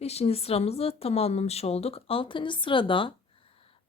Beşinci sıramızı tamamlamış olduk. Altıncı sırada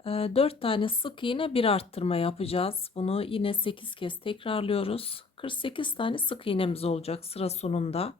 4 tane sık iğne bir arttırma yapacağız. Bunu yine 8 kez tekrarlıyoruz. 48 tane sık iğnemiz olacak sıra sonunda.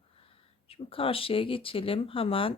Şimdi karşıya geçelim. Hemen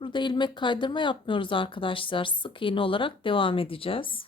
burada ilmek kaydırma yapmıyoruz arkadaşlar. Sık iğne olarak devam edeceğiz.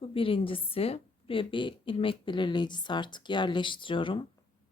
Bu birincisi. Buraya bir ilmek belirleyicisi artık yerleştiriyorum.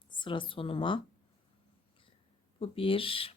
Sıra sonuma. Bu bir.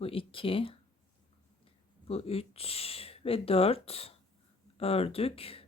Bu iki. Bu üç ve dört ördük.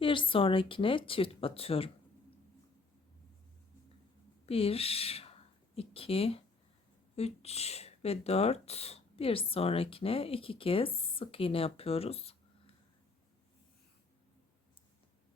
Bir sonrakine çift batıyorum. Bir, iki, üç ve dört. Bir sonrakine iki kez sık iğne yapıyoruz.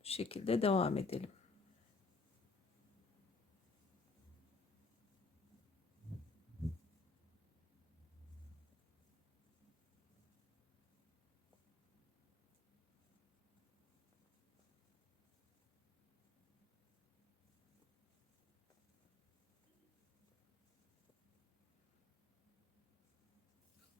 Bu şekilde devam edelim.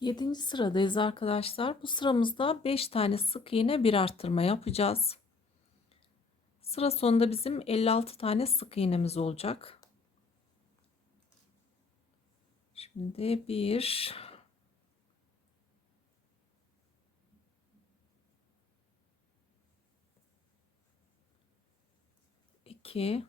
Yedinci sıradayız arkadaşlar. Bu sıramızda 5 tane sık iğne bir arttırma yapacağız. Sıra sonunda bizim 56 tane sık iğnemiz olacak. Şimdi bir iki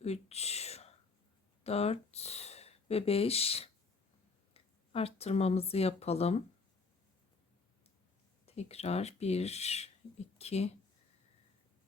üç dört ve beş arttırmamızı yapalım. Tekrar 1 2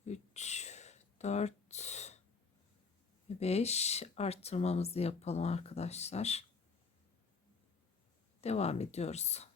3 4 ve 5 arttırmamızı yapalım arkadaşlar. Devam ediyoruz.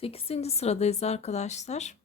8. sıradayız arkadaşlar.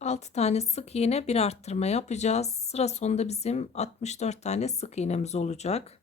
6 tane sık iğne bir arttırma yapacağız. Sıra sonunda bizim 64 tane sık iğnemiz olacak.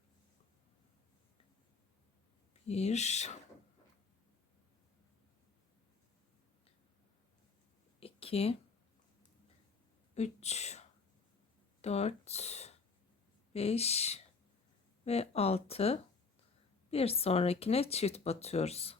1 2 3 4 5 ve 6 bir sonrakine çift batıyoruz.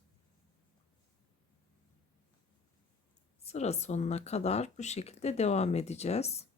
Sıra sonuna kadar bu şekilde devam edeceğiz.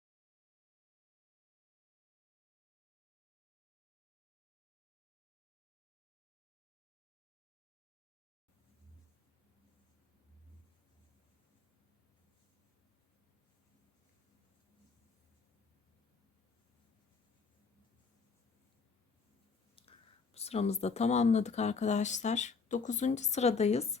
Bu sıramızda tamamladık arkadaşlar. 9. sıradayız.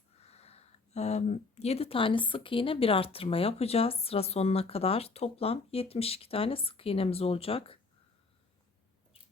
7 tane sık iğne bir arttırma yapacağız. Sıra sonuna kadar toplam 72 tane sık iğnemiz olacak.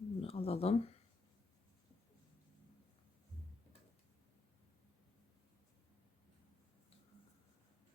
Bunu alalım.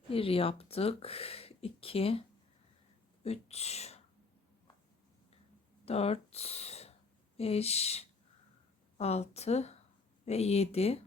Bir yaptık. 2 3 4 5 6 ve 7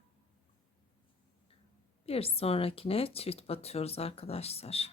bir sonrakine çift batıyoruz arkadaşlar.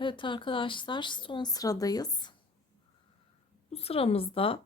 Evet arkadaşlar son sıradayız. Bu sıramızda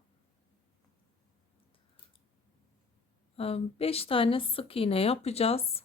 5 tane sık iğne yapacağız.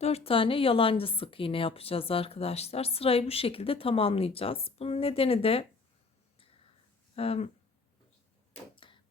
4 tane yalancı sık iğne yapacağız arkadaşlar. Sırayı bu şekilde tamamlayacağız. Bunun nedeni de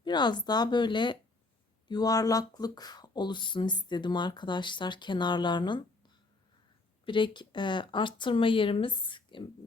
biraz daha böyle yuvarlaklık oluşsun istedim arkadaşlar kenarlarının direkt e, arttırma yerimiz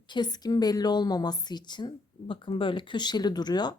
keskin belli olmaması için bakın böyle köşeli duruyor.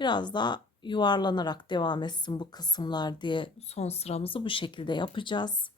Biraz daha yuvarlanarak devam etsin bu kısımlar diye son sıramızı bu şekilde yapacağız.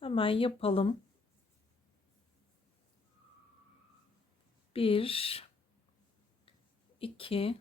Hemen yapalım. Bir, iki,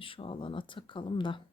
şu alana takalım da.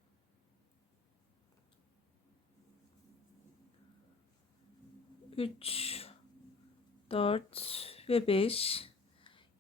3 4 ve 5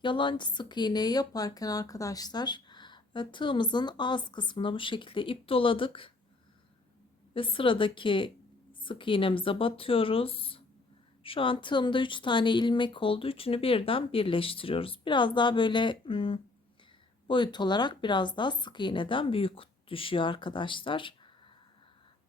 yalancı sık iğneyi yaparken arkadaşlar e, tığımızın ağız kısmına bu şekilde ip doladık ve sıradaki sık iğnemize batıyoruz. Şu an tığımda 3 tane ilmek oldu. Üçünü birden birleştiriyoruz. Biraz daha böyle boyut olarak biraz daha sık iğneden büyük düşüyor arkadaşlar.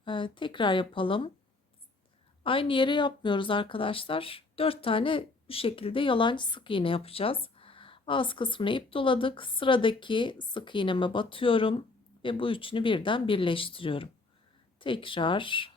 Ee, tekrar yapalım Aynı yere yapmıyoruz arkadaşlar. 4 tane bu şekilde yalancı sık iğne yapacağız. Ağız kısmına ip doladık. Sıradaki sık iğneme batıyorum ve bu üçünü birden birleştiriyorum. Tekrar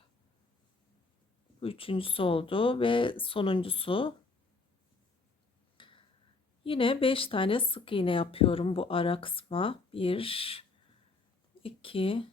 bu üçüncüsü oldu ve sonuncusu. Yine 5 tane sık iğne yapıyorum bu ara kısma. 1 2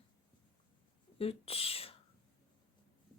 3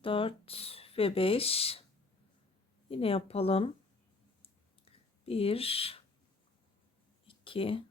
4 ve 5 yine yapalım. 1 2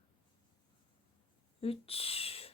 3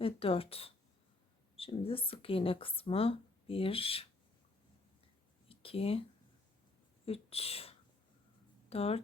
ve 4 şimdi sık iğne kısmı. 1 2 3 4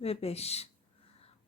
ve 5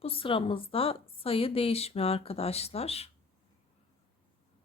bu sıramızda sayı değişmiyor arkadaşlar.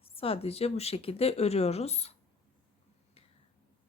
Sadece bu şekilde örüyoruz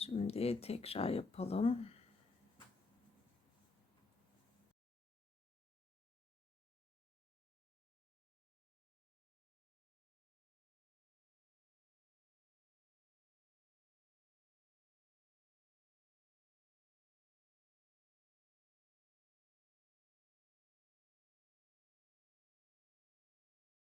Şimdi tekrar yapalım.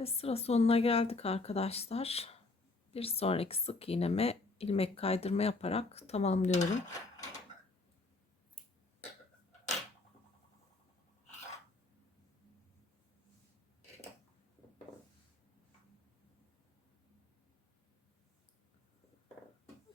Ve sıra sonuna geldik arkadaşlar. Bir sonraki sık iğneme ilmek kaydırma yaparak tamamlıyorum.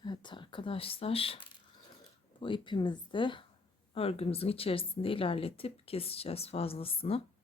Evet arkadaşlar bu ipimizde örgümüzün içerisinde ilerletip keseceğiz fazlasını.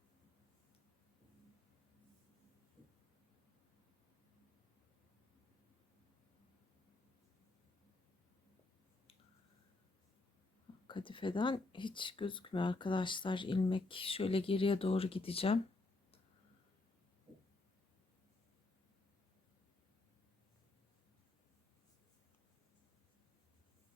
Kadifeden hiç gözükmüyor arkadaşlar ilmek şöyle geriye doğru gideceğim.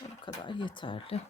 Bu kadar yeterli.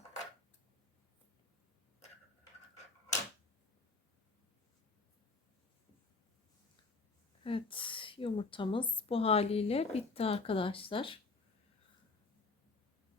Evet yumurtamız bu haliyle bitti arkadaşlar.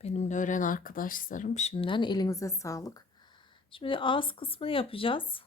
Benimle öğren arkadaşlarım. Şimdiden elinize sağlık. Şimdi ağız kısmını yapacağız.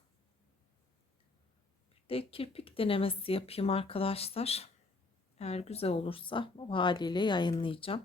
Bir de kirpik denemesi yapayım arkadaşlar. Eğer güzel olursa o haliyle yayınlayacağım.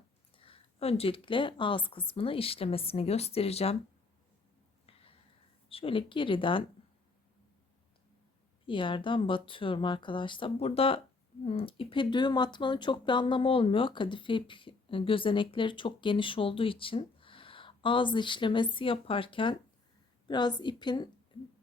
Öncelikle ağız kısmını işlemesini göstereceğim. Şöyle geriden bir yerden batıyorum arkadaşlar. Burada ipe düğüm atmanın çok bir anlamı olmuyor. Kadife ip gözenekleri çok geniş olduğu için ağız işlemesi yaparken biraz ipin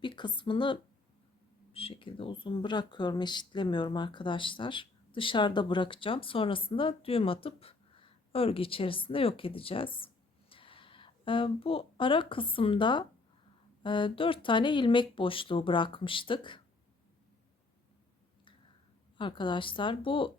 bir kısmını bu şekilde uzun bırakıyorum eşitlemiyorum arkadaşlar. Dışarıda bırakacağım. Sonrasında düğüm atıp örgü içerisinde yok edeceğiz. Bu ara kısımda 4 tane ilmek boşluğu bırakmıştık arkadaşlar. Bu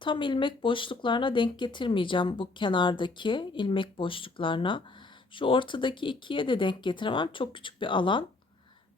tam ilmek boşluklarına denk getirmeyeceğim bu kenardaki ilmek boşluklarına. Şu ortadaki ikiye de denk getiremem. Çok küçük bir alan.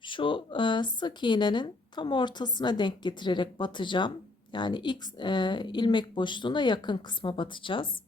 Şu e, sık iğnenin tam ortasına denk getirerek batacağım. Yani ilk e, ilmek boşluğuna yakın kısma batacağız.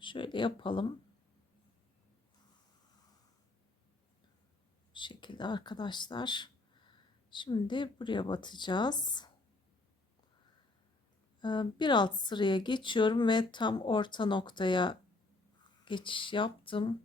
Şöyle yapalım. Şekilde arkadaşlar. Şimdi buraya batacağız bir alt sıraya geçiyorum ve tam orta noktaya geçiş yaptım.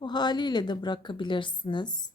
Bu haliyle de bırakabilirsiniz.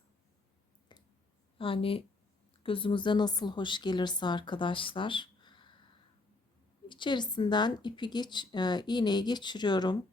Yani gözümüze nasıl hoş gelirse arkadaşlar. İçerisinden ipi geç, e, iğneyi geçiriyorum.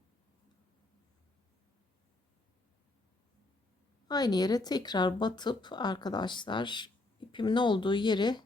Aynı yere tekrar batıp arkadaşlar ipimin olduğu yere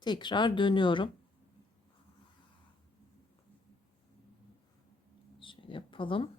tekrar dönüyorum. Şöyle yapalım.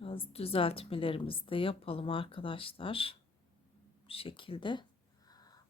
Biraz düzeltmelerimizi de yapalım arkadaşlar. Bu şekilde.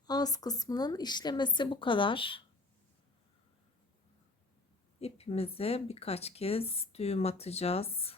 Ağız kısmının işlemesi bu kadar. İpimize birkaç kez düğüm atacağız.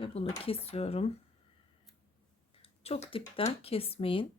Ve bunu kesiyorum. Çok dipten kesmeyin.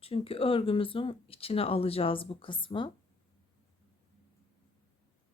Çünkü örgümüzün içine alacağız bu kısmı.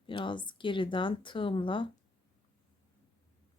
Biraz geriden tığımla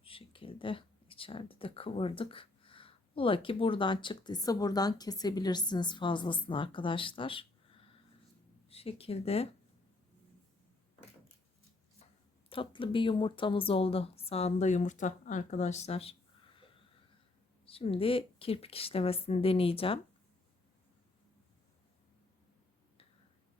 bu şekilde içeride de kıvırdık. Ola ki buradan çıktıysa buradan kesebilirsiniz fazlasını arkadaşlar. Bu şekilde tatlı bir yumurtamız oldu. Sağında yumurta arkadaşlar. Şimdi kirpik işlemesini deneyeceğim.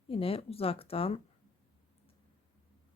Yine uzaktan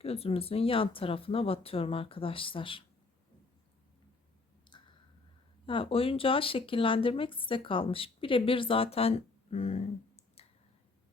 gözümüzün yan tarafına batıyorum arkadaşlar. Yani oyuncağı şekillendirmek size kalmış. Birebir zaten hmm,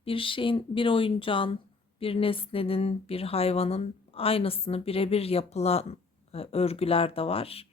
bir şeyin, bir oyuncağın, bir nesnenin, bir hayvanın aynısını birebir yapılan e, örgüler de var.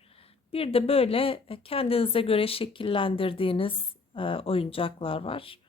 Bir de böyle e, kendinize göre şekillendirdiğiniz e, oyuncaklar var.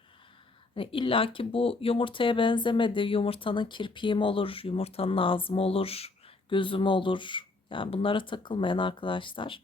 Yani İlla ki bu yumurtaya benzemedi. Yumurtanın kirpiğim olur, yumurtanın ağzım olur, gözüm olur. Yani bunlara takılmayan arkadaşlar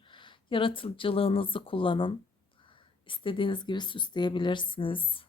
yaratıcılığınızı kullanın. İstediğiniz gibi süsleyebilirsiniz.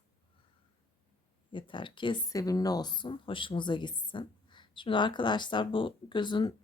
Yeter ki sevimli olsun, hoşunuza gitsin. Şimdi arkadaşlar bu gözün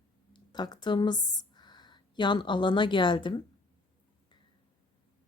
taktığımız yan alana geldim.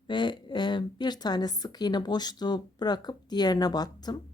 Ve e, bir tane sık iğne boşluğu bırakıp diğerine battım.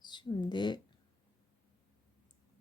Şimdi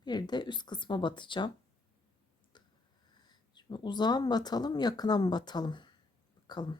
bir de üst kısma batacağım. Şimdi uzağa mı batalım, yakına mı batalım? Bakalım.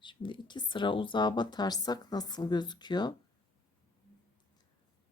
Şimdi iki sıra uzağa batarsak nasıl gözüküyor?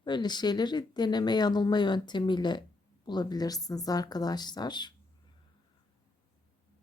Böyle şeyleri deneme yanılma yöntemiyle bulabilirsiniz arkadaşlar.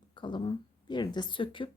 Bakalım bir de söküp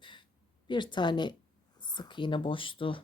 bir tane sık iğne boşluğu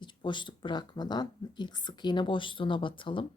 hiç boşluk bırakmadan ilk sık iğne boşluğuna batalım.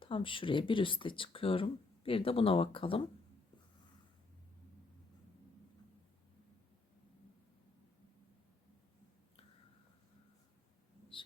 Tam şuraya bir üste çıkıyorum. Bir de buna bakalım.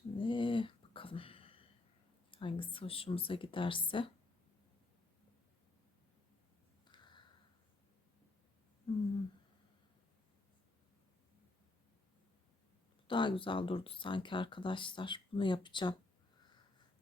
Şimdi bakalım. Hangisi hoşumuza giderse. Hmm. Daha güzel durdu sanki arkadaşlar. Bunu yapacağım.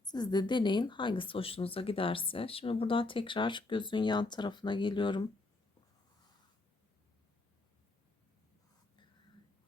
Siz de deneyin hangisi hoşunuza giderse. Şimdi buradan tekrar gözün yan tarafına geliyorum.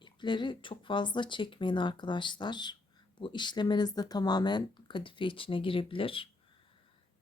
İpleri çok fazla çekmeyin arkadaşlar. Bu işlemeniz de tamamen kadife içine girebilir.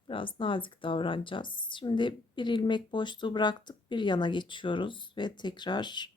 Biraz nazik davranacağız. Şimdi bir ilmek boşluğu bıraktık. Bir yana geçiyoruz ve tekrar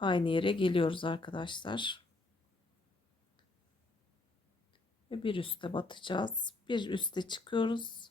aynı yere geliyoruz arkadaşlar. Ve bir üste batacağız. Bir üste çıkıyoruz.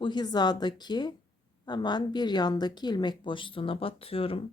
Bu hizadaki hemen bir yandaki ilmek boşluğuna batıyorum.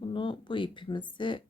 Bunu bu ipimizi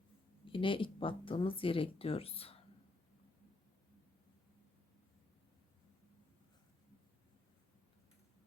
yine ilk battığımız yere gidiyoruz.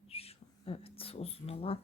Şu, evet uzun olan.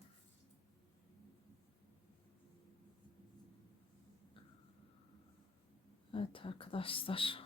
Evet arkadaşlar.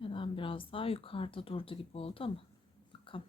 Neden biraz daha yukarıda durdu gibi oldu ama bakalım.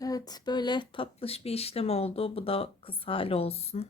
Evet böyle tatlış bir işlem oldu. Bu da kısa hali olsun.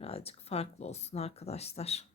Birazcık farklı olsun arkadaşlar.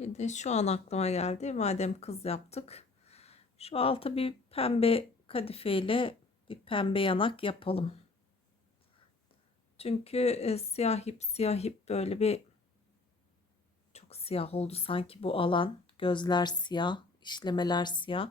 Bir de şu an aklıma geldi. Madem kız yaptık. Şu alta bir pembe kadife ile bir pembe yanak yapalım. Çünkü e, siyah ip siyah ip böyle bir çok siyah oldu sanki bu alan. Gözler siyah, işlemeler siyah.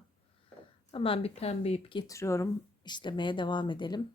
Hemen bir pembe ip getiriyorum. İşlemeye devam edelim.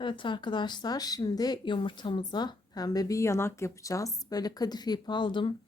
Evet arkadaşlar şimdi yumurtamıza pembe bir yanak yapacağız. Böyle kadife ip aldım.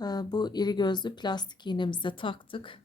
Ee, bu iri gözlü plastik iğnemize taktık.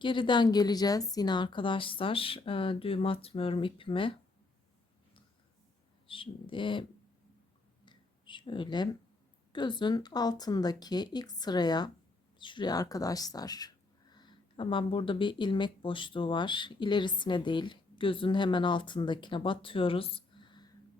Geriden geleceğiz yine arkadaşlar. Ee, düğüm atmıyorum ipime. Şimdi şöyle gözün altındaki ilk sıraya şuraya arkadaşlar hemen burada bir ilmek boşluğu var ilerisine değil gözün hemen altındakine batıyoruz.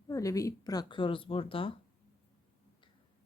Böyle bir ip bırakıyoruz burada.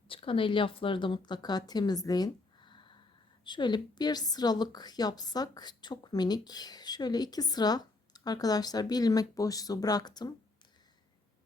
Çıkan elyafları da mutlaka temizleyin. Şöyle bir sıralık yapsak çok minik. Şöyle iki sıra. Arkadaşlar bir ilmek boşluğu bıraktım.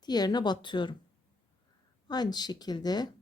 Diğerine batıyorum. Aynı şekilde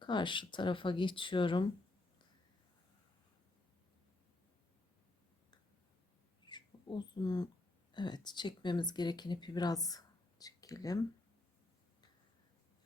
karşı tarafa geçiyorum. Uzun evet çekmemiz gereken ipi biraz çekelim.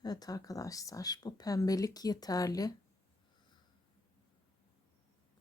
Evet arkadaşlar bu pembelik yeterli.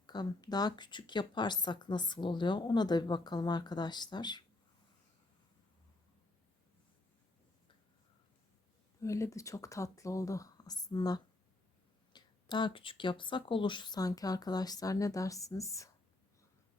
Bakalım daha küçük yaparsak nasıl oluyor ona da bir bakalım arkadaşlar. Böyle de çok tatlı oldu aslında. Daha küçük yapsak olur sanki arkadaşlar ne dersiniz?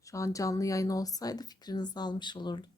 Şu an canlı yayın olsaydı fikrinizi almış olurdum.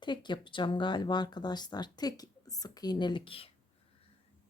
Tek yapacağım galiba arkadaşlar. Tek sık iğnelik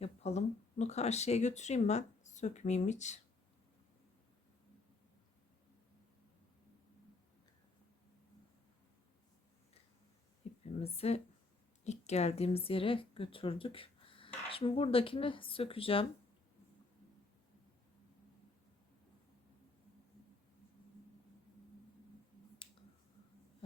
yapalım. Bunu karşıya götüreyim ben. Sökmeyeyim hiç. İpimizi ilk geldiğimiz yere götürdük. Şimdi buradakini sökeceğim.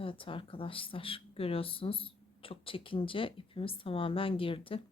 Evet arkadaşlar görüyorsunuz çok çekince ipimiz tamamen girdi.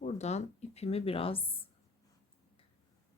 Buradan ipimi biraz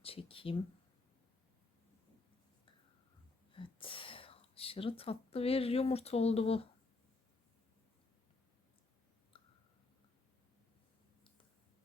çekeyim. Evet. Aşırı tatlı bir yumurta oldu bu.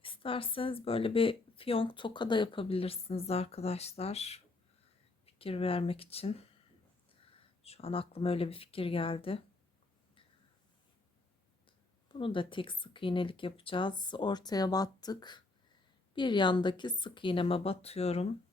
İsterseniz böyle bir fiyonk toka da yapabilirsiniz arkadaşlar. Fikir vermek için. Şu an aklıma öyle bir fikir geldi. Bunu da tek sık iğnelik yapacağız. Ortaya battık. Bir yandaki sık iğneme batıyorum.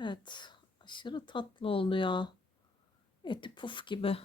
Evet. Aşırı tatlı oldu ya. Eti puf gibi.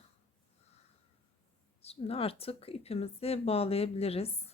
Şimdi artık ipimizi bağlayabiliriz.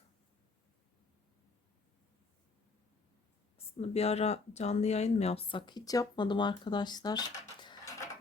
Aslında bir ara canlı yayın mı yapsak? Hiç yapmadım arkadaşlar.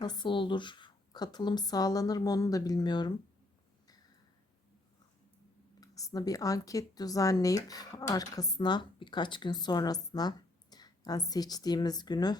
Nasıl olur? Katılım sağlanır mı onu da bilmiyorum. Aslında bir anket düzenleyip arkasına birkaç gün sonrasına yani seçtiğimiz günü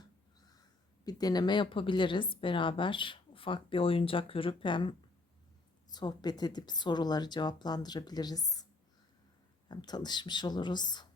bir deneme yapabiliriz beraber. Ufak bir oyuncak örüp hem sohbet edip soruları cevaplandırabiliriz. Hem tanışmış oluruz.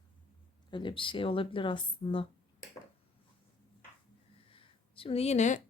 Öyle bir şey olabilir aslında. Şimdi yine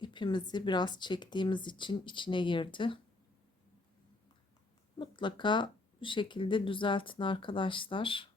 ipimizi biraz çektiğimiz için içine girdi. Mutlaka bu şekilde düzeltin arkadaşlar.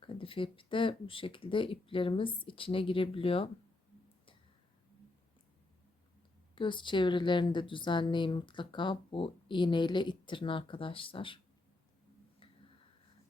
Kadife ipi de bu şekilde iplerimiz içine girebiliyor. Göz çevrelerini de düzenleyin mutlaka. Bu iğneyle ittirin arkadaşlar.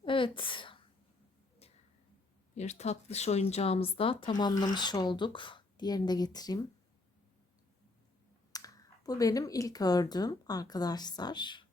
Evet. Bir tatlış oyuncağımızı da tamamlamış olduk. Diğerini de getireyim. Bu benim ilk ördüğüm arkadaşlar.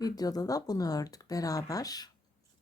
Videoda da bunu ördük beraber.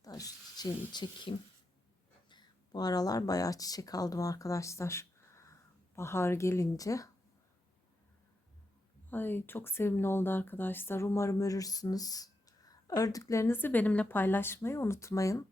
Daha şu çiçeğini çekeyim. Bu aralar bayağı çiçek aldım arkadaşlar. Bahar gelince. Ay çok sevimli oldu arkadaşlar. Umarım örürsünüz. Ördüklerinizi benimle paylaşmayı unutmayın.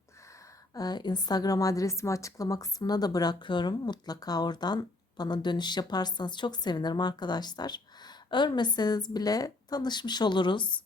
Ee, Instagram adresimi açıklama kısmına da bırakıyorum. Mutlaka oradan bana dönüş yaparsanız çok sevinirim arkadaşlar. Örmeseniz bile tanışmış oluruz.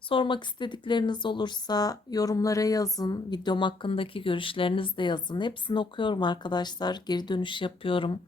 Sormak istedikleriniz olursa yorumlara yazın. Videom hakkındaki görüşlerinizi de yazın. Hepsini okuyorum arkadaşlar. Geri dönüş yapıyorum.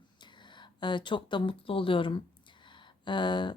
Ee, çok da mutlu oluyorum. Ee,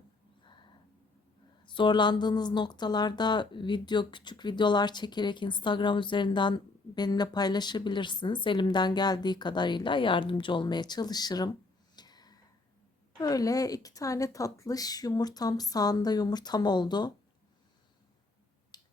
zorlandığınız noktalarda video küçük videolar çekerek Instagram üzerinden benimle paylaşabilirsiniz. Elimden geldiği kadarıyla yardımcı olmaya çalışırım. Böyle iki tane tatlış yumurtam sağında yumurtam oldu.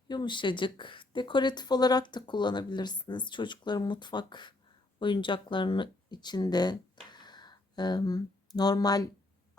Yumuşacık. Dekoratif olarak da kullanabilirsiniz. Çocukların mutfak oyuncaklarının içinde normal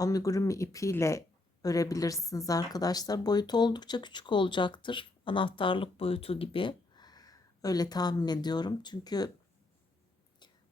amigurumi ipiyle örebilirsiniz arkadaşlar. Boyutu oldukça küçük olacaktır. Anahtarlık boyutu gibi. Öyle tahmin ediyorum. Çünkü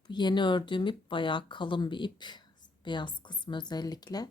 bu yeni ördüğüm ip bayağı kalın bir ip. Beyaz kısmı özellikle.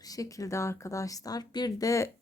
Bu şekilde arkadaşlar. Bir de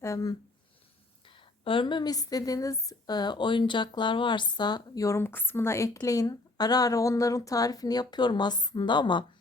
örmemi istediğiniz e, oyuncaklar varsa yorum kısmına ekleyin. Ara ara onların tarifini yapıyorum aslında ama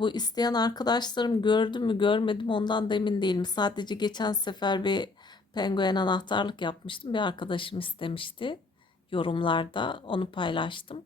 bu isteyen arkadaşlarım gördü mü görmedi mi ondan da emin değilim. Sadece geçen sefer bir penguen anahtarlık yapmıştım. Bir arkadaşım istemişti yorumlarda onu paylaştım.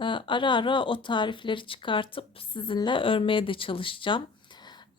E, ara ara o tarifleri çıkartıp sizinle örmeye de çalışacağım.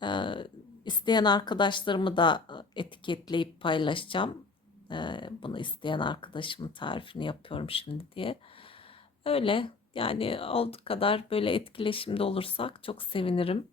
E, isteyen arkadaşlarımı da etiketleyip paylaşacağım. Bunu isteyen arkadaşımın tarifini yapıyorum şimdi diye. Öyle yani olduğu kadar böyle etkileşimde olursak çok sevinirim.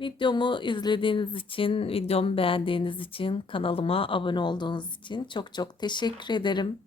Videomu izlediğiniz için, videomu beğendiğiniz için, kanalıma abone olduğunuz için çok çok teşekkür ederim.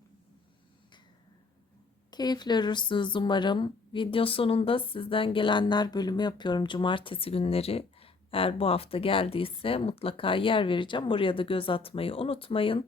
Keyifle örürsünüz umarım. Video sonunda sizden gelenler bölümü yapıyorum cumartesi günleri. Eğer bu hafta geldiyse mutlaka yer vereceğim. Buraya da göz atmayı unutmayın.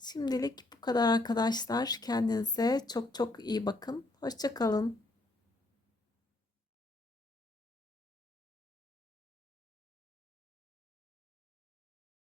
Şimdilik bu kadar arkadaşlar. Kendinize çok çok iyi bakın. Hoşçakalın.